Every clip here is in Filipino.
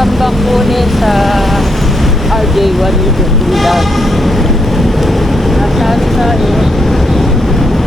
hanggang Bangkuli sa RJ1 Unidad. Nasa ano sa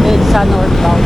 EDSA northbound.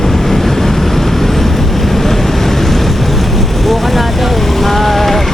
Bukan natin mag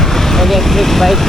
electric bike.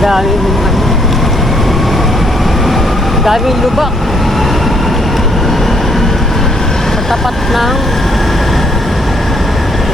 Daming daming lubak. Sa tapat ng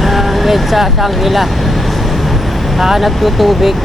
ng EDSA Shangri-La. Saka nagtutubig.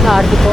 MRT 4.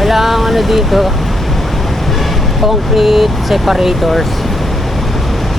Walang ano dito. Concrete separators.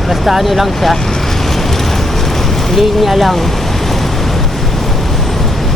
Basta ano lang siya. Linya lang.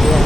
Yan.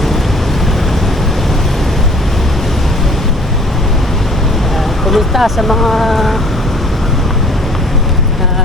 Ah, Kumusta sa mga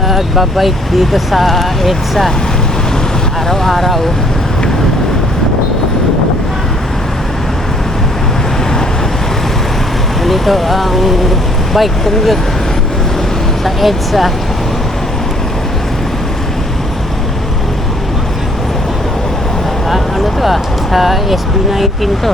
nagbabike dito sa EDSA. Araw-araw. Ganito ang bike commute sa EDSA. Ah, ano to ah? Sa SB19 to.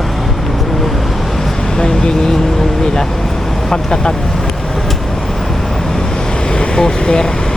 So, yung ano nila pagtatag. Poster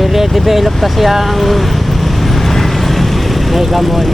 i-redevelop kasi ang Mega Mall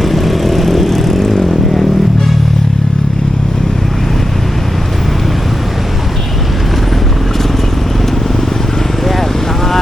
Ayan. Mga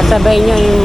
kasabay nyo yung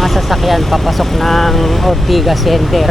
mga sasakyan papasok ng Ortiga Center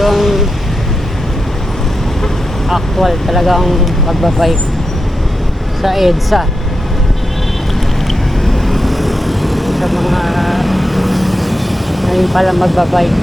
itong actual talagang magbabike sa EDSA sa mga ngayon pala magbabike.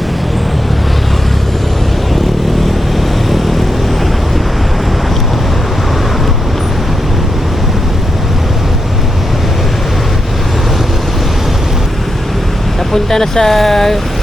Napunta na sa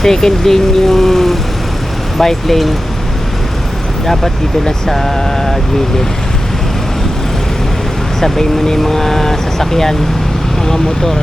second lane yung bike lane. Dapat dito lang sa gilid. Sabay mo na yung mga sasakyan mga motor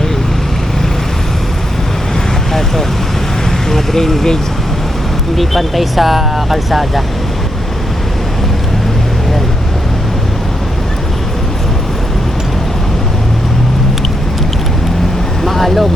ito mga drain gauge. Hindi pantay sa kalsada. Maalog.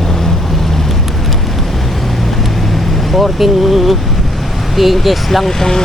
14 inches lang itong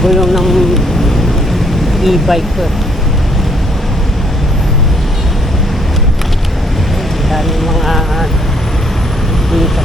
gulong ng e-bike. Ko dami mga dito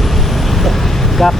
gap.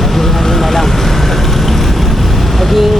Naging ano na lang naging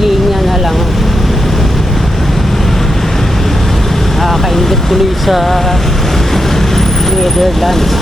linya na lang. Nakakaingit tuloy sa Netherlands.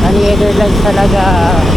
Sa Netherlands talaga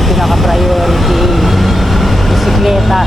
pinaka-priority bisikleta.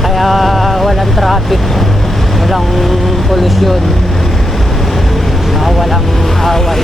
Kaya walang traffic walang polusyon. Ah, walang away.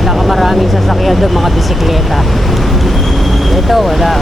Pinakamaraming sasakyan doon mga bisikleta. Ito wala.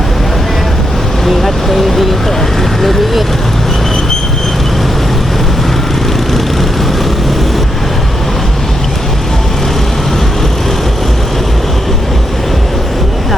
Ingat kayo dito. Lumiit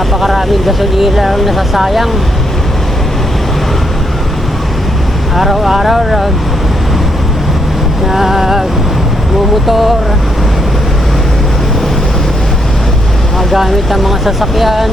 napakaraming gasolina ang nasasayang. Araw-araw nag nagmumotor. Magamit ang mga sasakyan.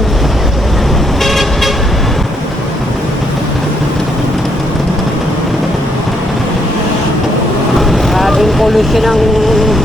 Maraming pollution ang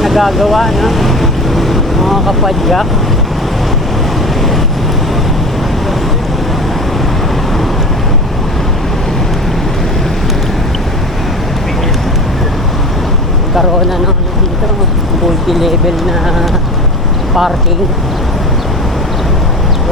nagagawa no? mga kapadyak karoon na ng dito multi-level na parking.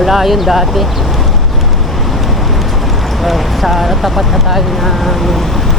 Wala yun dati. So, sa tapat na tayo ng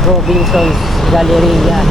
Robinson's Galleria.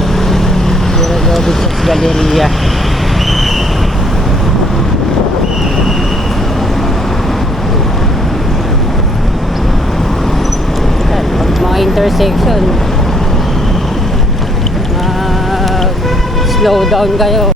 Robinson's Galleria. Pag mga intersection, slow down kayo.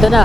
Ito na,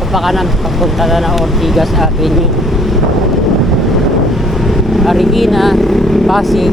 papakanan, papunta na ng Ortigas Avenue. Arigina, Pasig.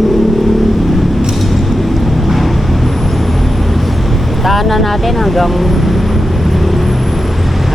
Taan na natin hanggang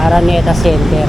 Araneta Center.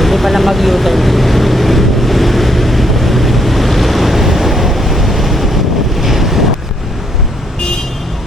Hindi pala mag-U-turn.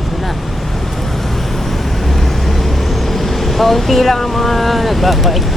Ito na. Kaunti lang ang mga nagbabike.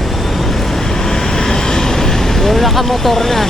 Yung nakamotor na.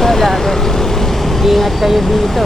Wala. Ingat kayo dito.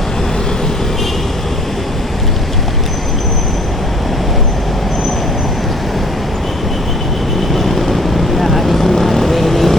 Naalis yung mga drainage.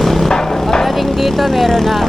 Pagdating dito, meron na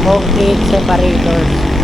concrete separators.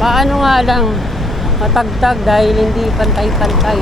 Paano nga lang matagtag dahil hindi pantay-pantay.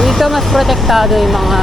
Dito mas protektado yung mga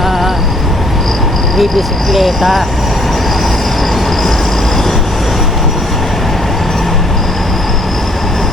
bibisikleta.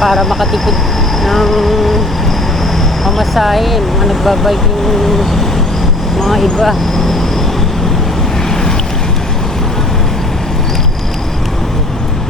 Para makatipid ng pamasahin, mga nagbabike yung mga iba.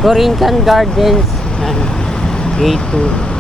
Corinthian Gardens. Yan. Gate 2.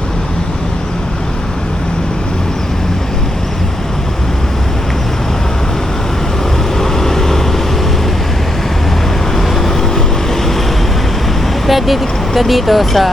Pwede ka dito sa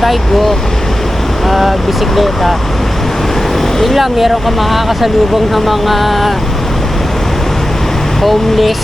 sidewalk, uh, bisikleta. Yun lang, meron ka makakasalubong ng mga homeless,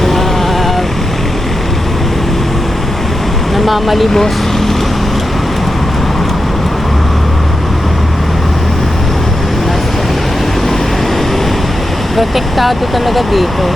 mga namamalimos. Protektado talaga dito.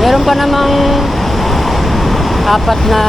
Meron pa namang apat na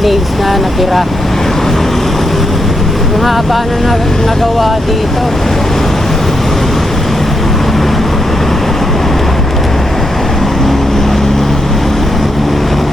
lanes na natira. Yung haba na nag- nagawa dito.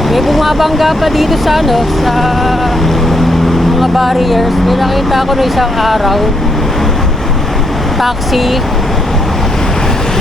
May bumabangga pa dito sa ano, sa mga barriers. May nakita ko na isang araw. Taxi.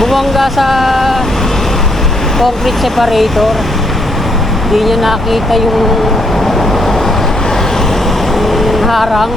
Bumangga sa concrete separator. Hindi niya nakita yung, yung harang.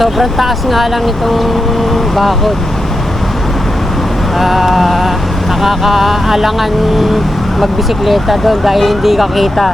Sobrang taas nga lang itong bakod. Ah, nakakaalangan magbisikleta doon dahil hindi ka kita.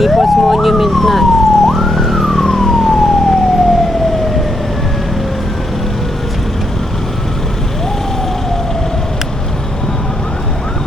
People's Monument na.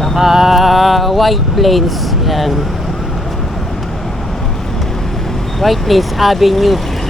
Saka White Plains. Yan. White Plains Avenue.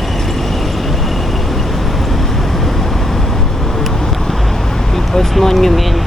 People's Monument.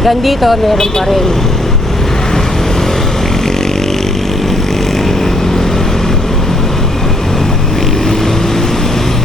Hanggang dito, meron pa rin.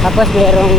Tapos merong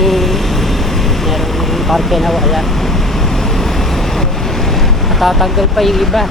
merong parke na wala. Tatanggal pa yung iba.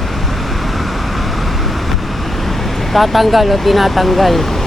Tatanggal o tinatanggal.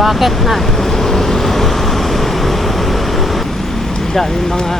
Bakit na? Dami mga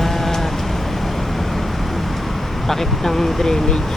takip ng drainage.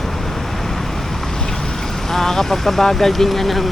Nakakapagkabagal din yan ng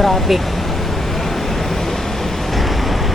traffic.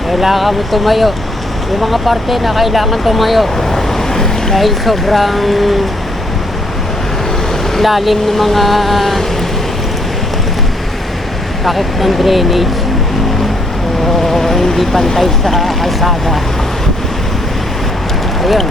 Kailangan mo tumayo. Yung mga parte na kailangan tumayo. Dahil sobrang lalim ng mga takip ng drainage. So, hindi pantay sa kalsada. Ayun.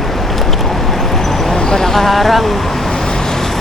Meron pa nakaharang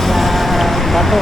sa bato.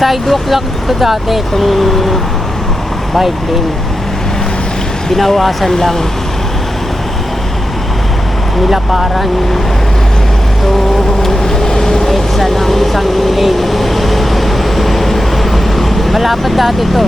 Sidewalk lang ito dati, itong bike lane. Binawasan lang. Nilaparan itong EDSA ng isang lane. Malapad dati to.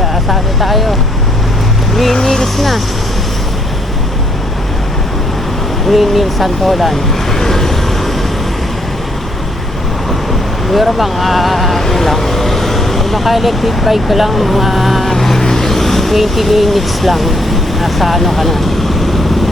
Asado tayo. Green Hills na. Green Hills Santolan. Siguro mga ano lang. Naka-electric bike ka lang, mga 20 minutes lang. Nasa ano ka na.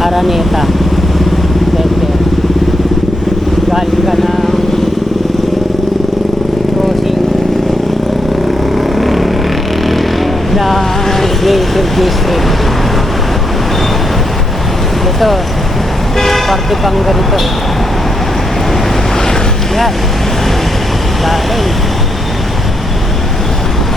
Araneta. Dende. Galing ka ng crossing na Greenfield District. Ito, parte pang ganito. Yan. Lalim.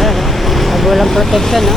Yan. Pag walang protection, no?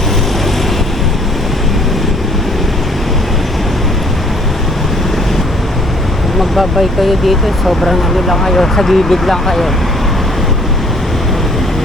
Magbabay kayo dito, sobrang ano lang kayo, sa gilid lang kayo.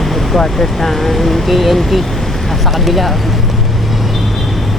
Headquarters ng KNT, nasa kabila.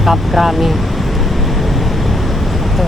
Camp Crame. Ito.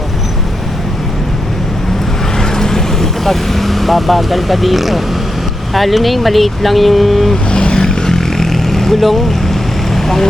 Pag babagal ka dito. Lalo na yung maliit lang yung gulong pang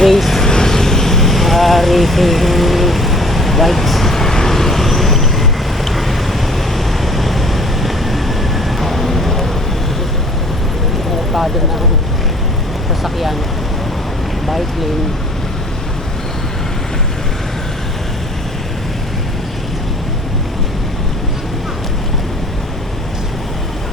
race uh, racing bikes. Merkado ng sasakyan. Bike lane.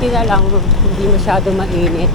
Buti na lang, hindi masyado mainit.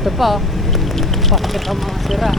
Ito pa, oh. Bakit ang mga sira?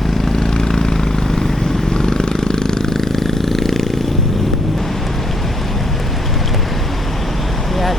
Yan.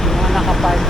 Yung mga nakapark.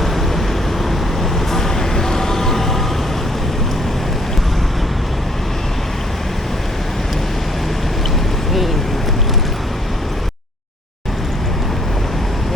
Hmm.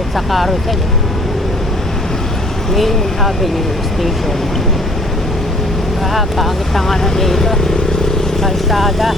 At sa carousel eh. Main Avenue Station. Ah, pangit na nga na dito. Kalsada.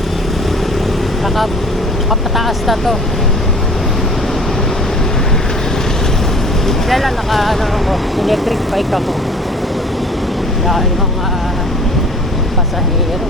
Saka na to. Lang naka ano ako, electric bike ako. Dahil mga pasahero.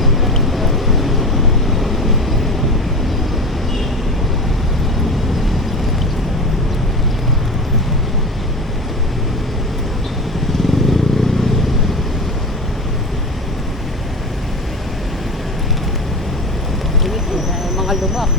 Hindi, dahil mga lubak.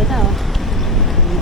Ito na oh.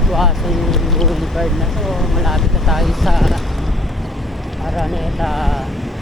Tuwasan yung boulevard na to. Malapit na tayo sa Araneta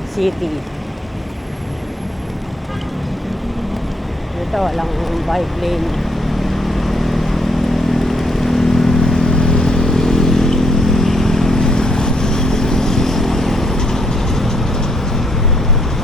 City. Ito, walang bike lane.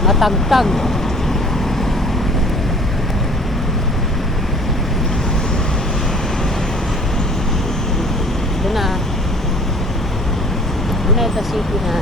Matagtag. Ito na. Araneta City na.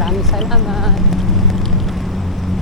Maraming salamat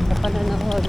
sa panonood.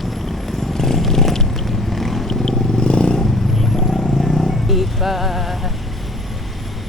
pa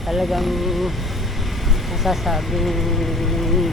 talagang masasabing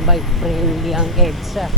bike friendly ang EDSA.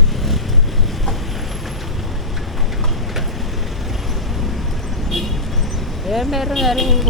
Eh, meron na rin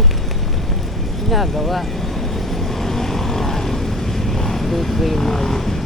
ginagawa. Gateway Mall.